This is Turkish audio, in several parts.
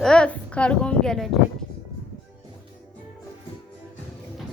Öf kargom gelecek.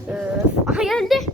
Öf. Aha geldi.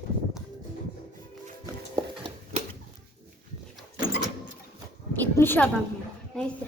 Gitmiş adam ya. Neyse.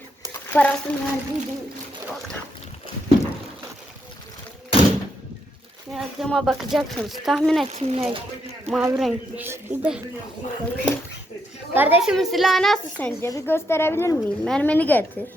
Parasını verdiydim. Yazdığıma bakacaksınız. Tahmin ettim ne? Mavi renkmiş. Bir de bakayım. Kardeşimin silahı nasıl sence? Bir gösterebilir miyim? Mermini getir.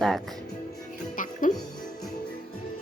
Bak. Taktım.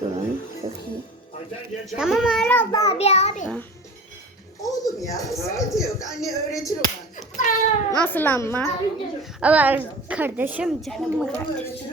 Durun. Çok iyi. Tamam öyle oldu abi abi. Ha. Oğlum ya sıkıntı yok. Anne öğretir ona. Nasıl ama? Allah kardeşim canım mı kardeşim?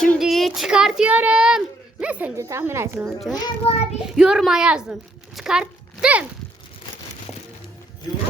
Şimdi çıkartıyorum. Ne sence tahmin et ne olacak? Yoruma yazın. Çıkarttım.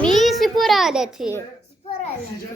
Bir spor aleti. Spor aleti.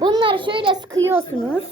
Bunları şöyle sıkıyorsunuz.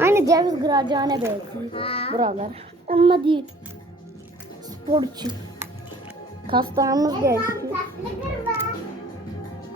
Aynı ceviz kıracağına belki. Buralar. Ama değil. Spor için. Kastağımız geçti.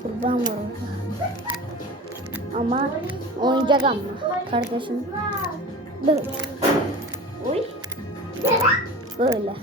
Kurban var orada. Ama oyuncak ama kardeşim. Böyle. Uy. Böyle.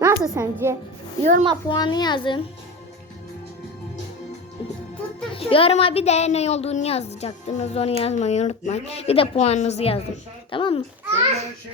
Nasıl sence? Yoruma puanı yazın. Yoruma bir de ne olduğunu yazacaktınız. Onu yazmayı unutmayın. Bir de puanınızı yazın. Tamam mı?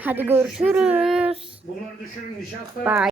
Hadi görüşürüz. Bye.